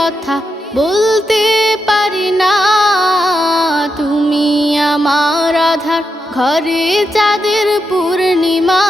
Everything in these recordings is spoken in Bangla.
কথা বলতে পারি না। তুমি আমার আধার, ঘরে চাঁদের পূর্ণিমা।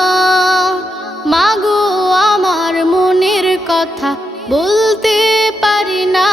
মাগো, আমার মনের কথা বলতে পারি না।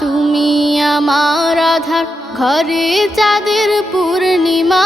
তুমি আমার আধার, ঘরে চাঁদের পূর্ণিমা।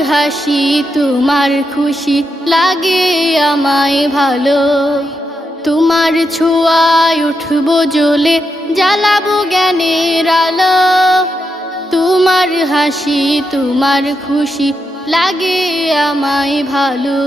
হাসি, তোমার খুশি লাগে আমায় ভালো। তোমার ছোঁয়ায় উঠবো জ্বলে, জ্বালাবো জ্ঞানের আলো। তোমার হাসি, তোমার খুশি লাগে আমায় ভালো।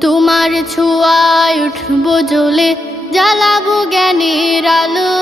তোমার ছোঁয়ায় উঠবো জ্বলে, জ্বালাবো জ্ঞানের আলো।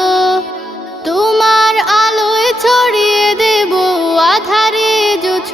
তোমার আলোয় ছড়িয়ে দেব আধারে জোছনা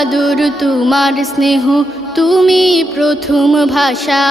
আদর তোমার স্নেহ, তুমি প্রথম ভাষা।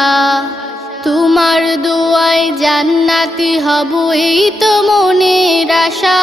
তোমার দোয়ায় জান্নাতি হব এই তো মনের আশা।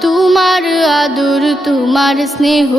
তোমার আদর, তোমার স্নেহ,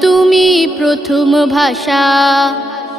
তুমি প্রথম ভাষা।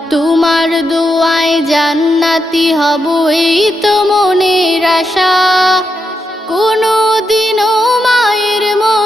তোমার দোয়ায় জান্নাতি হব এই তো মনের আশা। কোনো দিনও মায়ের মনে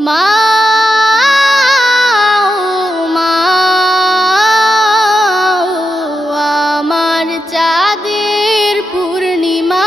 মা আমার পূর্ণিমা।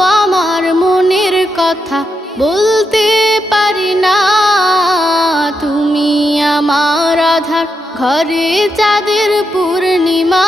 আমার মনের কথা বলতে পারি না। তুমি আমার আধার ঘরে চাঁদের পূর্ণিমা।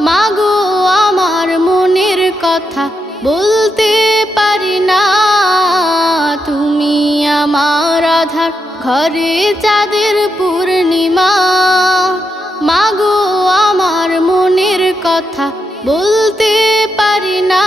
মাগো আমার মনের কথা বলতে ঘরে চাঁদের পূর্ণিমা। মাগো, আমার মনের কথা বলতে পারি না।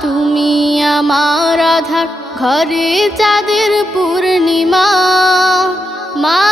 তুমি আমার আধার, ঘরে চাঁদের পূর্ণিমা। মা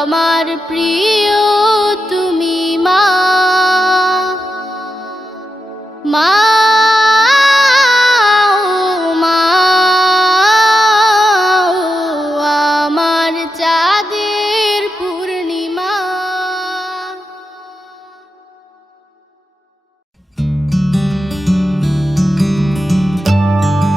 আমার প্রিয় তুমি মা। মা